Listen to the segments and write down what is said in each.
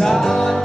side.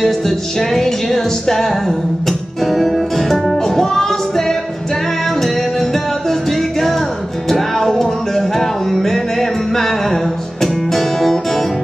just a change in style. One step down and another's begun. But I wonder how many miles.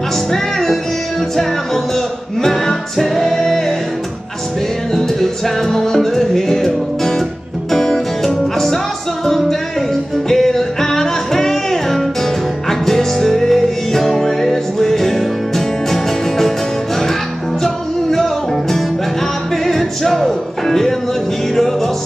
I spend a little time on the mountain. I spend a little time on the hill.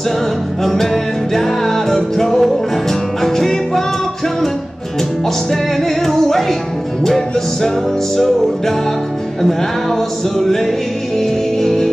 a man died of cold. I keep on coming, I'll stand and wait with the sun so dark and the hour so late.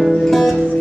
Música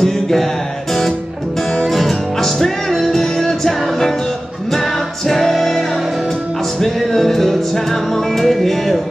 to guide. I spent a little time on the mountain. I spent a little time on the hill.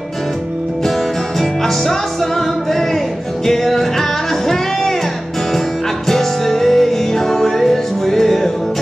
I saw something getting out of hand. I guess they always will.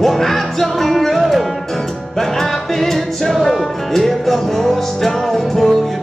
Well, I don't know, but I've been told if the horse don't pull, you